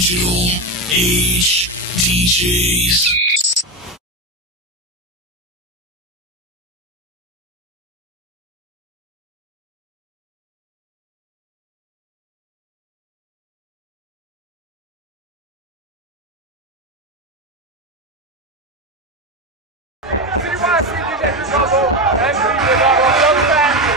Digital Age DJs.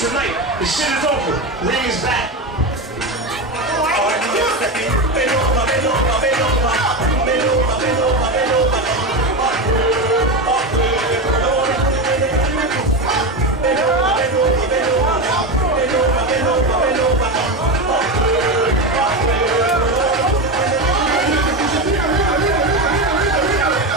Tonight, the shit is over. Ring is back.